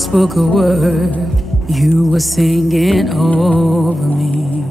spoke a word, you were singing over me.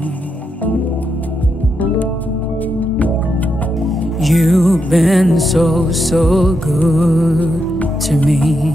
You've been so, so good to me.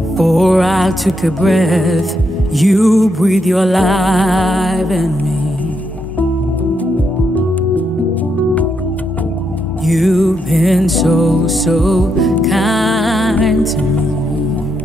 Before I took a breath, you breathe your life in me. You've been so, so kind to me.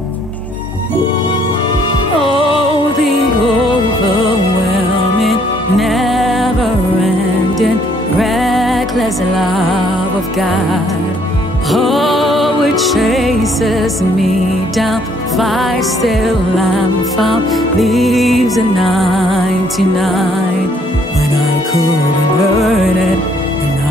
Oh, the overwhelming, never ending, reckless love of God. Oh, it chases me down, fights till I'm found, leaves a 99 when I couldn't earn it I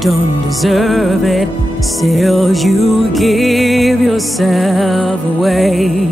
don't deserve it. Still, you give yourself away.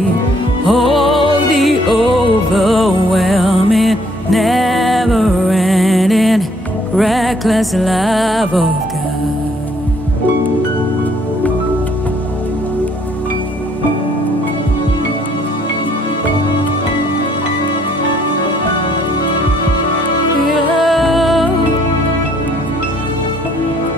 Oh, the overwhelming, never ending, reckless love of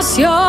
When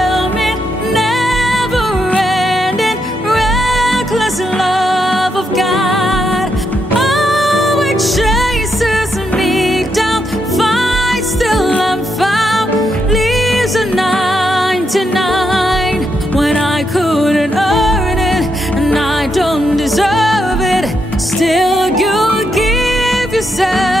99 when I couldn't earn it and I don't deserve it. Still, you give yourself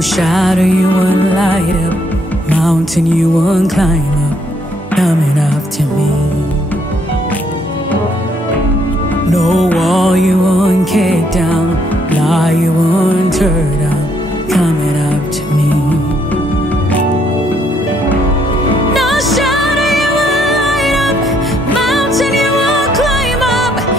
No shadow you won't light up, mountain you won't climb up, coming after me. No wall you won't kick down, lie you won't tear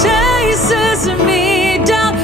chases me down.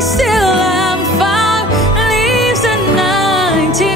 Still I'm found. Leaves 99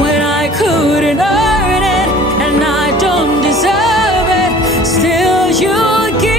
when I couldn't earn it and I don't deserve it. Still, you give.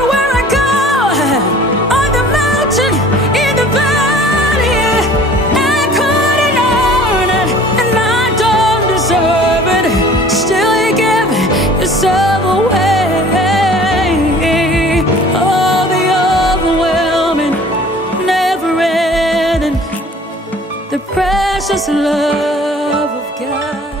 Precious love of God.